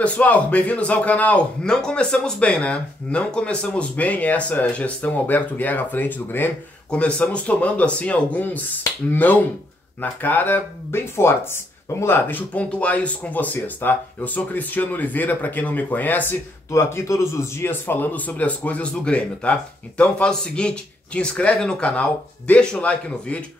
pessoal, bem-vindos ao canal. Não começamos bem, né? Não começamos bem essa gestão Alberto Guerra à frente do Grêmio. Começamos tomando assim alguns não na cara bem fortes. Vamos lá, deixa eu pontuar isso com vocês, tá? Eu sou Cristiano Oliveira, para quem não me conhece, tô aqui todos os dias falando sobre as coisas do Grêmio, tá? Então faz o seguinte, te inscreve no canal, deixa o like no vídeo,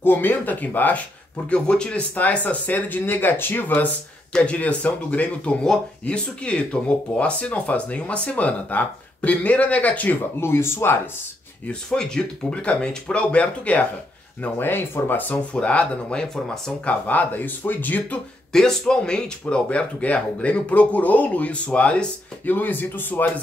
comenta aqui embaixo, porque eu vou te listar essa série de negativas que a direção do Grêmio tomou, isso que tomou posse não faz nem uma semana, tá? Primeira negativa, Luiz Soares. Isso foi dito publicamente por Alberto Guerra. Não é informação furada, não é informação cavada, isso foi dito textualmente por Alberto Guerra. O Grêmio procurou Luiz Soares e Luizito Soares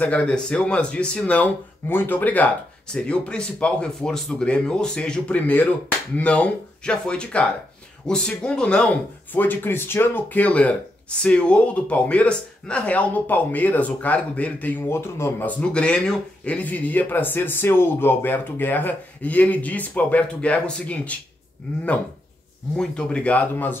agradeceu, mas disse não, muito obrigado. Seria o principal reforço do Grêmio, ou seja, o primeiro não já foi de cara. O segundo não foi de Cristiano Keller, CEO do Palmeiras. Na real, no Palmeiras o cargo dele tem um outro nome, mas no Grêmio ele viria para ser CEO do Alberto Guerra e ele disse para Alberto Guerra o seguinte: não, muito obrigado, mas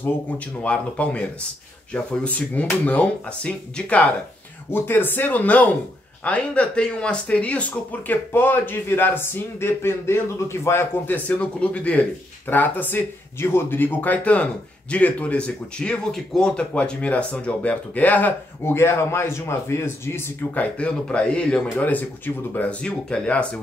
vou continuar no Palmeiras. Já foi o segundo não, assim, de cara. O terceiro não ainda tem um asterisco porque pode virar sim dependendo do que vai acontecer no clube dele. Trata-se de Rodrigo Caetano, diretor executivo que conta com a admiração de Alberto Guerra. O Guerra mais de uma vez disse que o Caetano para ele é o melhor executivo do Brasil, que aliás eu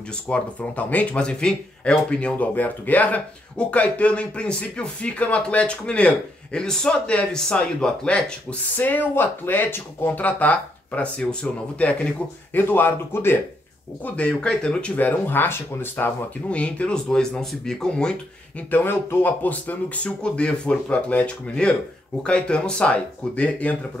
discordo frontalmente, mas enfim, é a opinião do Alberto Guerra. O Caetano em princípio fica no Atlético Mineiro. Ele só deve sair do Atlético se o Atlético contratar para ser o seu novo técnico, Eduardo Cudê. O Cudê e o Caetano tiveram um racha quando estavam aqui no Inter, os dois não se bicam muito, então eu estou apostando que se o Cudê for para o Atlético Mineiro, o Caetano sai. Cudê entra por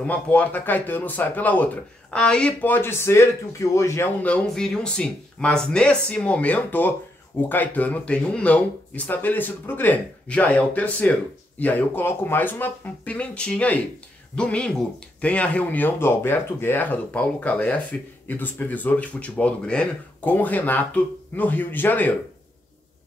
uma porta, Caetano sai pela outra. Aí pode ser que o que hoje é um não vire um sim, mas nesse momento o Caetano tem um não estabelecido para o Grêmio. Já é o terceiro. E aí eu coloco mais uma pimentinha aí. Domingo tem a reunião do Alberto Guerra, do Paulo Calef e dos previsores de futebol do Grêmio com o Renato no Rio de Janeiro.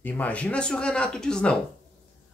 Imagina se o Renato diz não.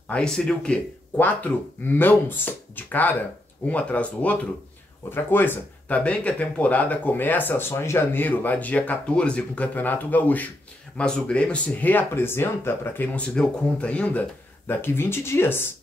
Aí seria o quê? Quatro nãos de cara, um atrás do outro? Outra coisa, tá bem que a temporada começa só em janeiro, lá dia 14, com o Campeonato Gaúcho. Mas o Grêmio se reapresenta, para quem não se deu conta ainda, daqui 20 dias.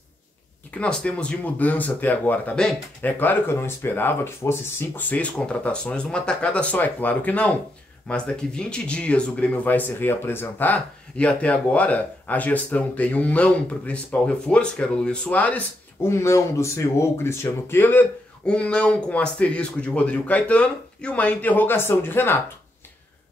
O que nós temos de mudança até agora, tá bem? É claro que eu não esperava que fosse 5, 6 contratações numa tacada só, é claro que não. Mas daqui 20 dias o Grêmio vai se reapresentar e até agora a gestão tem um não para o principal reforço, que era o Luiz Soares, um não do CEO Cristiano Keller, um não com asterisco de Rodrigo Caetano e uma interrogação de Renato.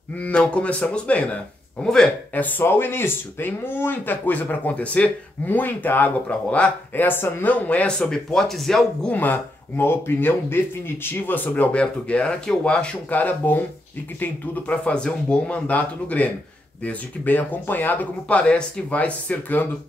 Não começamos bem, né? Vamos ver, é só o início. Tem muita coisa para acontecer, muita água para rolar. Essa não é, sob hipótese alguma, uma opinião definitiva sobre Alberto Guerra, que eu acho um cara bom e que tem tudo para fazer um bom mandato no Grêmio. Desde que bem acompanhado, como parece que vai se cercando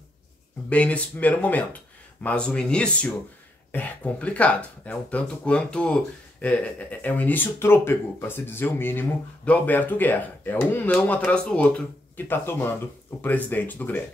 bem nesse primeiro momento. Mas o início é complicado, é um tanto quanto é, é um início trôpego, para se dizer o mínimo, do Alberto Guerra. É um não atrás do outro que está tomando o presidente do Grêmio.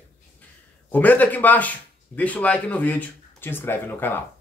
Comenta aqui embaixo, deixa o like no vídeo, te inscreve no canal.